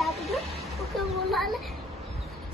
arkadaşlar bugün. Bugün bunlarla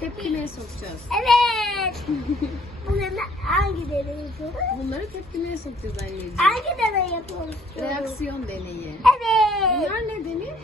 Tepkimeye sokacağız. Evet. bugün hangi deney yapıyoruz? Bunları tepkimeye sokacağız anneciğim. Hangi deney yapıyoruz? Reaksiyon deneyi. Evet. Bunlar ne Demir?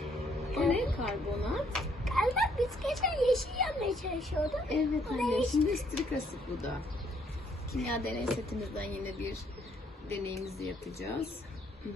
O ne? Karbonat. Galiba biz geçen yeşil yapmaya çalışıyorduk. Evet Bu anne. yeşil. Şimdi strik asit bu da. Kimya deney setimizden yine bir deneyimizi yapacağız. Hı.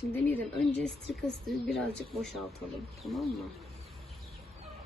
Şimdi Demir'im önce strik asiti birazcık boşaltalım. Tamam mı?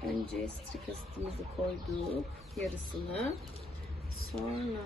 Önce strik asitimizi koyduk. Yarısını. Sonra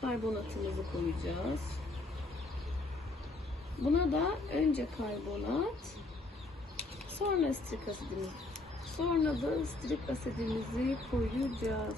karbonatımızı koyacağız. Buna da önce karbonat, sonra strik asidimiz, sonra da strik asidimizi koyacağız.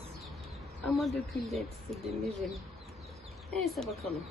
Ama döküldü hepsi demirim. Neyse bakalım.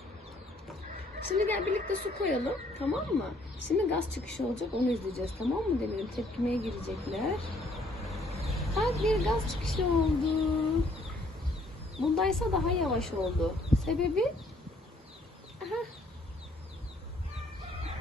Şimdi gel birlikte su koyalım. Tamam mı? Şimdi gaz çıkışı olacak. Onu izleyeceğiz. Tamam mı Demir'im? Tepkimeye girecekler. Bak bir gaz çıkışı oldu. Bundaysa daha yavaş oldu. Sebebi? Aha.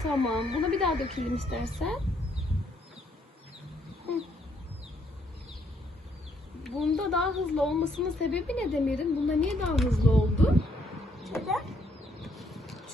Tamam. Bunu bir daha dökelim istersen. Bunda daha hızlı olmasının sebebi ne Demir'in? Bunda niye daha hızlı oldu?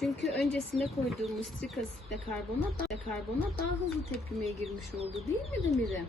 Çünkü öncesine koyduğumuz strik asitle karbonat, da- karbonat daha hızlı tepkimeye girmiş oldu değil mi Demir'im?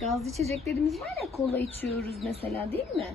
Gazlı içeceklerimiz var ya kola içiyoruz mesela değil mi?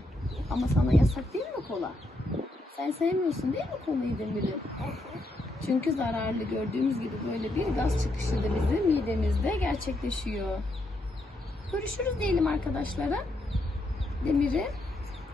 Ama sana yasak değil mi kola? Sen sevmiyorsun değil mi kolayı Demir'im? Çünkü zararlı gördüğümüz gibi böyle bir gaz çıkışı da bizim midemizde gerçekleşiyor. Görüşürüz diyelim arkadaşlara. Demir'im.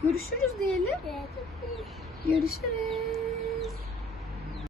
Görüşürüz diyelim. Görüşürüz.